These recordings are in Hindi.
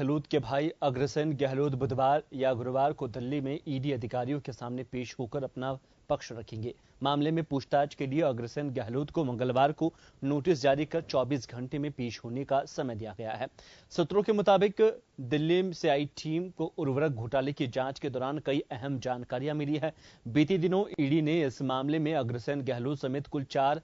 गहलोत के भाई अग्रसेन गहलोत बुधवार या गुरुवार को दिल्ली में ईडी अधिकारियों के सामने पेश होकर अपना पक्ष रखेंगे। मामले में पूछताछ के लिए अग्रसेन गहलोत को मंगलवार को नोटिस जारी कर 24 घंटे में पेश होने का समय दिया गया है। सूत्रों के मुताबिक, दिल्ली से आई टीम को उर्वरक घोटाले की जाँच के दौरान कई अहम जानकारियाँ मिली है। बीते दिनों ईडी ने इस मामले में अग्रसेन गहलोत समेत कुल चार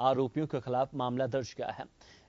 आरोपियों के खिलाफ मामला दर्ज किया है।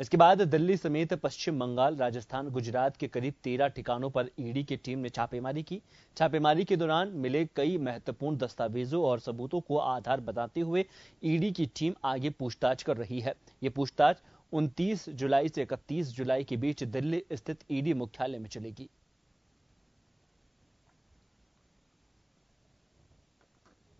इसके बाद दिल्ली समेत पश्चिम बंगाल, राजस्थान, गुजरात के करीब तेरह ठिकानों पर ईडी की टीम ने छापेमारी की। छापेमारी के दौरान मिले कई महत्वपूर्ण दस्तावेजों और सबूतों को आधार बताते हुए ईडी की टीम आगे पूछताछ कर रही है। ये पूछताछ 29 जुलाई से 31 जुलाई के बीच दिल्ली स्थित ईडी मुख्यालय में चलेगी।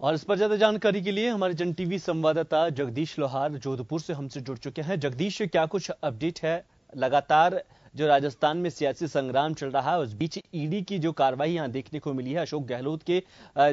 और इस पर ज़्यादा जानकारी के लिए हमारे जन टीवी संवाददाता जगदीश लोहार जोधपुर से हमसे जुड़ चुके हैं। जगदीश, क्या कुछ अपडेट है लगातार जो राजस्थान में सियासी संग्राम चल रहा है उस बीच ईडी की जो कार्रवाई यहाँ देखने को मिली है अशोक गहलोत के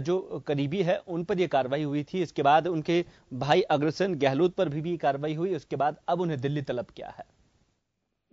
जो करीबी है उन पर यह कार्रवाई हुई थी। इसके बाद उनके भाई अग्रसेन गहलोत पर भी, भी कार्रवाई हुई। उसके बाद अब उन्हें दिल्ली तलब किया है।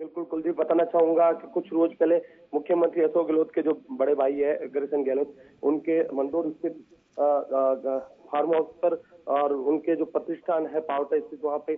बिल्कुल कुलदीप बताना चाहूँगा कि कुछ रोज पहले मुख्यमंत्री अशोक गहलोत के जो बड़े भाई है अग्रसेन गहलोत उनके मंदोर स्थित फार्म हाउस पर और उनके जो प्रतिष्ठान है, पावटा स्थित, वहाँ पे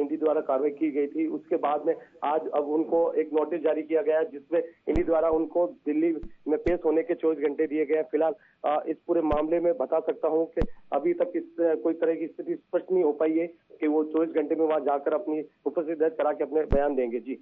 इंडी द्वारा कार्रवाई की गई थी। उसके बाद में आज अब उनको एक नोटिस जारी किया गया जिसमें इंडी द्वारा उनको दिल्ली में पेश होने के चौबीस घंटे दिए गए फ़िलहाल इस पूरे मामले में बता सकता हूँ कि अभी तक इस कोई तरह की स्थिति स्पष्ट नहीं हो पाई है कि वो चौबीस घंटे में वहाँ जाकर अपनी उपस्थिति दर्ज करा के अपने बयान देंगे। जी।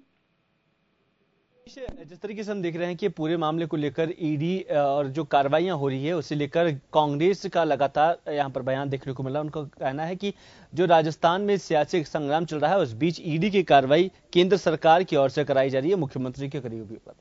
जिस तरीके से हम देख रहे हैं कि पूरे मामले को लेकर ईडी और जो कार्रवाइयाँ हो रही है, उसे लेकर कांग्रेस का लगातार यहाँ पर बयान देखने को मिला। उनका कहना है कि जो राजस्थान में सियासी संग्राम चल रहा है, उस बीच ईडी की कार्रवाई केंद्र सरकार की ओर से कराई जा रही है। मुख्यमंत्री के करीबी पर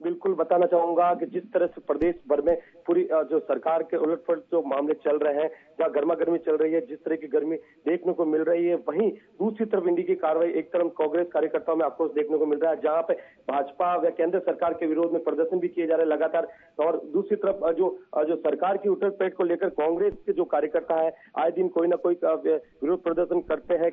बिल्कुल बताना चाहूँगा कि जिस तरह से प्रदेश भर में पूरी जो सरकार के उलटफट जो मामले चल रहे हैं, जहाँ गर्मा गर्मी चल रही है, जिस तरह की गर्मी देखने को मिल रही है, वहीं दूसरी तरफ़ इंडी की कार्रवाई, एक तरफ़ कांग्रेस कार्यकर्ताओं में आक्रोश देखने को मिल रहा है, जहाँ पे भाजपा व केंद्र सरकार के विरोध में प्रदर्शन भी किए जा रहे हैं लगातार, और दूसरी तरफ़ जो जो सरकार की उठक को लेकर कांग्रेस के जो कार्यकर्ता है, आए दिन कोई ना कोई विरोध प्रदर्शन करते हैं,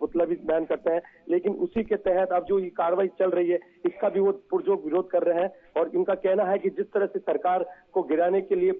पुतला भी बयान करते हैं, लेकिन उसी के तहत अब जो ये कार्रवाई चल रही है, इसका भी वो पुरजोर विरोध कर रहे हैं और इनका कहना है कि जिस तरह से सरकार को गिराने के लिए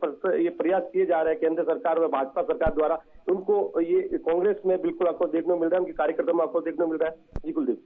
ये प्रयास किए जा रहे हैं केंद्र सरकार व भाजपा सरकार द्वारा, उनको ये कांग्रेस में बिल्कुल आपको देखने मिल रहा है, उनके कार्यकर्ताओं में आपको देखने मिल रहा है। जी, कुलदीप।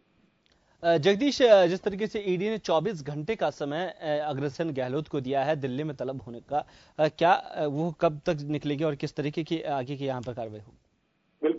जगदीश जिस तरीके से ईडी ने 24 घंटे का समय अग्रसेन गहलोत को दिया है दिल्ली में तलब होने का क्या वो कब तक निकलेगी और किस तरीके की, आगे की यहाँ पर कार्रवाई होगी?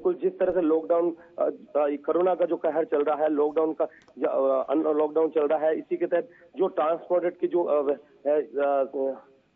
बिल्कुल जिस तरह से लॉकडाउन कोरोना का जो कहर चल रहा है लॉकडाउन का लॉकडाउन चल रहा है, इसी के तहत जो ट्रांसपोर्टेड की जो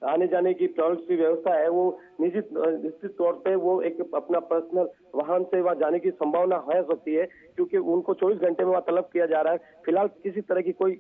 आने जाने की ट्रांस की व्यवस्था है, वो निश्चित निश्चित तौर पे वो एक अपना पर्सनल वाहन से वहाँ जाने की संभावना है सकती है, क्योंकि उनको 24 घंटे में वहाँ तलब किया जा रहा है। फ़िलहाल किसी तरह की कोई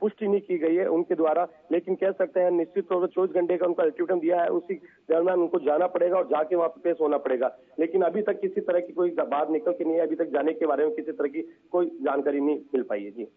पुष्टि नहीं की गई है उनके द्वारा, लेकिन कह सकते हैं निश्चित तौर पर चौबीस घंटे का उनका अल्टीमेटम दिया है, उसी दरमियान उनको जाना पड़ेगा और जाके वहाँ पर पेश होना पड़ेगा। लेकिन अभी तक किसी तरह की कोई बात निकल के नहीं है अभी तक जाने के बारे में किसी तरह की कोई जानकारी नहीं मिल पाई है। जी।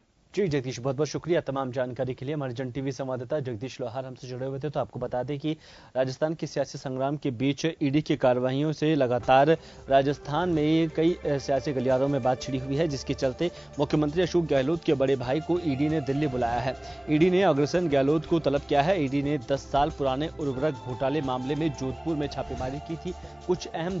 जी, जगदीश, बहुत बहुत शुक्रिया तमाम जानकारी के लिए। हमारे जन टीवी संवाददाता जगदीश लोहार हमसे जुड़े हुए थे तो आपको बता दें कि राजस्थान के सियासी संग्राम के बीच ईडी की कार्रवाइयों से लगातार राजस्थान में कई सियासी गलियारों में बात छिड़ी हुई है, जिसके चलते मुख्यमंत्री अशोक गहलोत के बड़े भाई को ईडी ने दिल्ली बुलाया है। ईडी ने अग्रसेन गहलोत को तलब किया है। ईडी ने दस साल पुराने उर्वरक घोटाले मामले में जोधपुर में छापेमारी की थी। कुछ अहम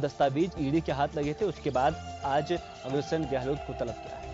दस्तावेज़ ईडी के हाथ लगे थे, उसके बाद आज अग्रसेन गहलोत को तलब किया है।